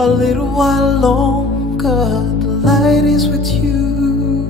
A little while longer, the light is with you.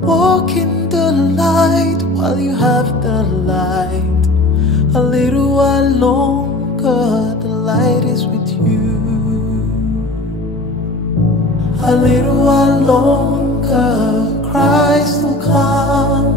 Walk in the light while you have the light. A little while longer, the light is with you. A little while longer, Christ will come.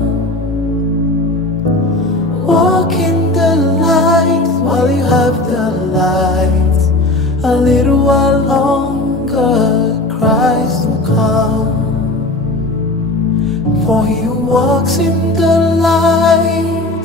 Walk in the light while you have the light. A little while longer, Christ will come. For he who walks in the light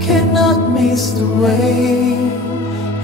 cannot miss the way.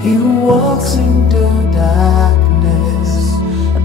He who walks in the darkness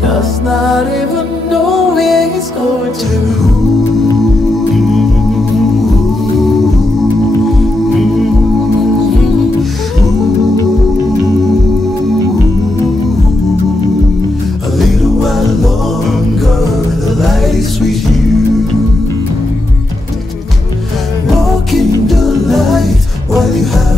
does not even know where he's going to.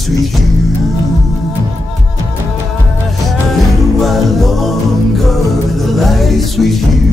Is with you. A little while longer, the light is with you.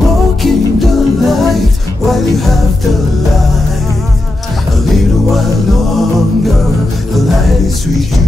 Walk in the light while you have the light. A little while longer, the light is with you.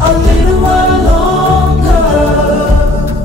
A little while longer,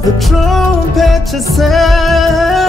The trumpet to sound.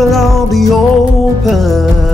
Will all be open.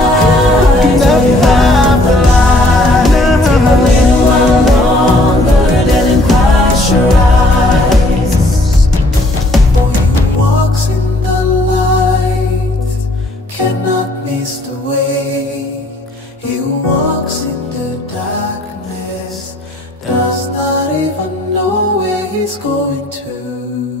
he's going to.